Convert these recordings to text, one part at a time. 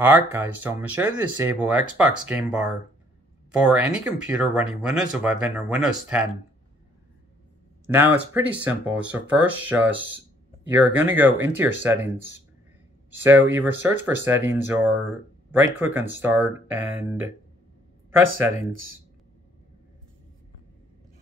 Alright guys, so I'm going to show you disable Xbox game bar for any computer running Windows 11 or Windows 10. Now it's pretty simple, so first just, you're going to go into your settings. So either search for settings or right click on start and press settings.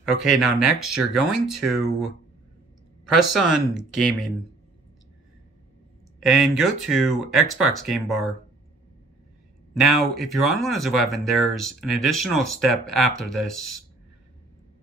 Okay, now next you're going to press on gaming and go to Xbox game bar. Now, if you're on Windows 11, there's an additional step after this,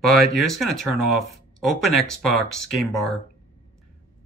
but you're just going to turn off Open Xbox Game Bar.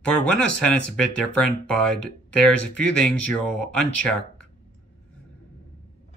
For Windows 10, it's a bit different, but there's a few things you'll uncheck.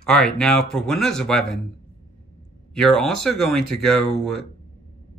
Alright, now for Windows 11, you're also going to go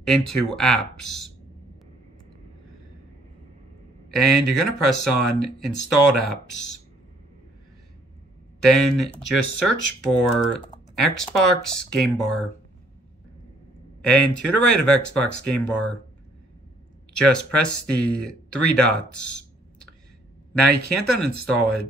into Apps. And you're going to press on Installed Apps. Then just search for Xbox Game Bar. And to the right of Xbox Game Bar, just press the three dots. Now you can't uninstall it,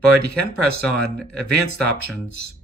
but you can press on Advanced Options.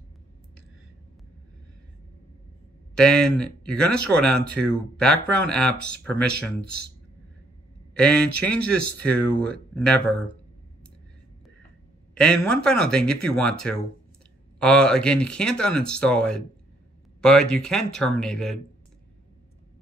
Then you're going to scroll down to Background Apps Permissions and change this to Never. And one final thing, if you want to, uh, again, you can't uninstall it, but you can terminate it.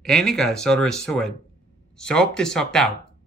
And you guys, all there is to it. So I hope this helped out.